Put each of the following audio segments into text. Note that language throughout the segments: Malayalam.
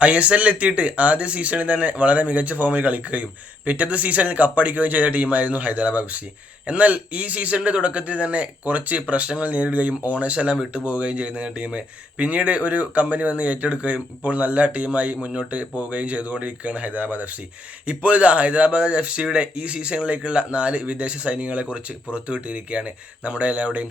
ഐ എസ് എല്ലിൽ എത്തിയിട്ട് ആദ്യ സീസണിൽ തന്നെ വളരെ മികച്ച ഫോമിൽ കളിക്കുകയും പിറ്റത്തെ സീസണിൽ കപ്പടിക്കുകയും ചെയ്ത ടീമായിരുന്നു ഹൈദരാബാദ് എഫ് സി എന്നാൽ ഈ സീസണിന്റെ തുടക്കത്തിൽ തന്നെ കുറച്ച് പ്രശ്നങ്ങൾ നേരിടുകയും ഓണേഴ്സ് എല്ലാം വിട്ടുപോവുകയും ചെയ്യുന്ന ടീം പിന്നീട് ഒരു കമ്പനി വന്ന് ഏറ്റെടുക്കുകയും ഇപ്പോൾ നല്ല ടീമായി മുന്നോട്ട് പോവുകയും ചെയ്തുകൊണ്ടിരിക്കുകയാണ് ഹൈദരാബാദ് എഫ് സി ഇപ്പോൾ ഇതാ ഹൈദരാബാദ് എഫ് സിയുടെ ഈ സീസണിലേക്കുള്ള നാല് വിദേശ സൈനികങ്ങളെക്കുറിച്ച് കുറിച്ച് പുറത്തുവിട്ടിരിക്കുകയാണ് നമ്മുടെ എല്ലാവരുടെയും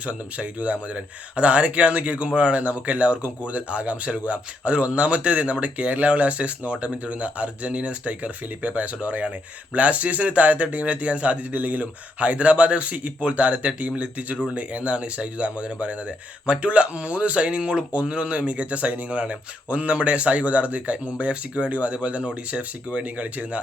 സ്വന്തം ഷൈജു ദാമോദരൻ. അത് ആരൊക്കെയാണെന്ന് കേൾക്കുമ്പോഴാണ് നമുക്ക് എല്ലാവർക്കും കൂടുതൽ ആകാംക്ഷ നൽകുക. അതിൽ ഒന്നാമത്തേത് നമ്മുടെ കേരള ബ്ലാസ്റ്റേഴ്സ് നോട്ടം പിന്തുടരുന്ന അർജന്റീനൻ സ്ട്രൈക്കർ ഫിലിപ്പെ പാസഡോറയാണ് ബ്ലാസ്റ്റേഴ്സിന് താരത്തെ ടീമിലെത്തിക്കാൻ സാധിച്ചിട്ടില്ലെങ്കിലും ഹൈദരാബാദ് എഫ് സി ഇപ്പോൾ താരത്തെ ടീമിൽ എത്തിച്ചിട്ടുണ്ട് എന്നാണ് ഷൈജു ദാമോദരൻ പറയുന്നത്. മറ്റുള്ള മൂന്ന് സൈനികങ്ങളും ഒന്നിനൊന്ന് മികച്ച സൈനിങ്ങുകളാണ് ഒന്ന് നമ്മുടെ സായി ഗോദാർദ് മുംബൈ എഫ് സിക്ക് വേണ്ടിയും അതുപോലെ തന്നെ ഒഡീഷ എഫ് സിക്ക് വേണ്ടിയും കളിച്ചിരുന്ന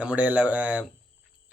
നമ്മുടെ എല്ലാ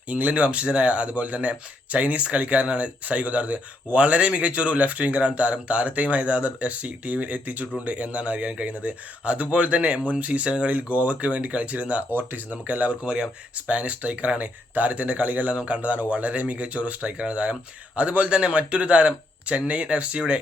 ഇംഗ്ലണ്ട് വംശജനായ അതുപോലെ തന്നെ ചൈനീസ് കളിക്കാരനാണ് സൈഗോദാർദ് വളരെ മികച്ചൊരു ലെഫ്റ്റ് വിംഗറാണ് താരം. താരത്തെയും ഹൈദരാബാദ് എഫ് സി ടീമിൽ എത്തിച്ചിട്ടുണ്ട് എന്നാണ് അറിയാൻ കഴിയുന്നത്. അതുപോലെ തന്നെ മുൻ സീസണുകളിൽ ഗോവയ്ക്ക് വേണ്ടി കളിച്ചിരുന്ന ഓർട്ടിസ് നമുക്ക് എല്ലാവർക്കും അറിയാം സ്പാനിഷ് സ്ട്രൈക്കറാണ് താരത്തിന്റെ കളികളെല്ലാം നാം കണ്ടതാണ്. വളരെ മികച്ച ഒരു സ്ട്രൈക്കറാണ് താരം. അതുപോലെ തന്നെ മറ്റൊരു താരം ചെന്നൈ എഫ് സിയുടെ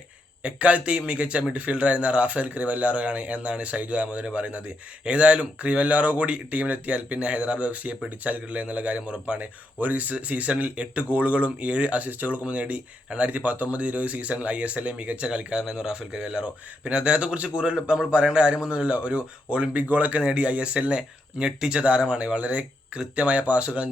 എക്കാലത്തെയും മികച്ച മിഡ്ഫീൽഡറായിരുന്ന റാഫേൽ ക്രിവെല്ലാറോയാണ് എന്നാണ് ഷൈജു അഹമ്മദിന് പറയുന്നത്. ഏതായാലും ക്രിവല്ലാറോ കൂടി ടീമിലെത്തിയാൽ പിന്നെ ഹൈദരാബാദ് എഫ് സിയെ പിടിച്ചാൽ കിട്ടില്ല എന്നുള്ള കാര്യം ഉറപ്പാണ്. ഒരു സീസണിൽ എട്ട് ഗോളുകളും ഏഴ് അസിസ്റ്റുകൾക്കും നേടി രണ്ടായിരത്തി പത്തൊമ്പത് ഇരുപത് സീസണിൽ ഐ എസ് എല്ലിലെ മികച്ച കളിക്കാരനായിരുന്നു റാഫേൽ ക്രിവല്ലാറോ. പിന്നെ അദ്ദേഹത്തെക്കുറിച്ച് കൂടുതൽ നമ്മൾ പറയേണ്ട കാര്യമൊന്നുമില്ല ഒരു ഒളിമ്പിക് ഗോളൊക്കെ നേടി ഐ എസ് എല്ലിനെ ഞെട്ടിച്ച താരമാണ്. വളരെ കൃത്യമായ പാസുകൾ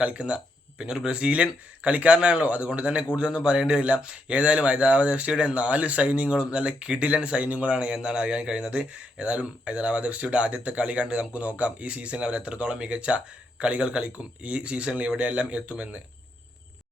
കളിക്കുന്ന പിന്നെ ഒരു ബ്രസീലിയൻ കളിക്കാരനാണല്ലോ. അതുകൊണ്ട് തന്നെ കൂടുതലൊന്നും പറയേണ്ടി വരില്ല. ഏതായാലും ഹൈദരാബാദ് എഫ് സിയുടെ നാല് സൈന്യങ്ങളും നല്ല കിടിലൻ സൈന്യങ്ങളാണ് എന്നാണ് അറിയാൻ കഴിയുന്നത്. ഏതായാലും ഹൈദരാബാദ് എഫ് സിയുടെ ആദ്യത്തെ കളി കണ്ട് നമുക്ക് നോക്കാം. ഈ സീസണിൽ അവർ എത്രത്തോളം മികച്ച കളികൾ കളിക്കും. ഈ സീസണിൽ എവിടെയെല്ലാം എത്തുമെന്ന്.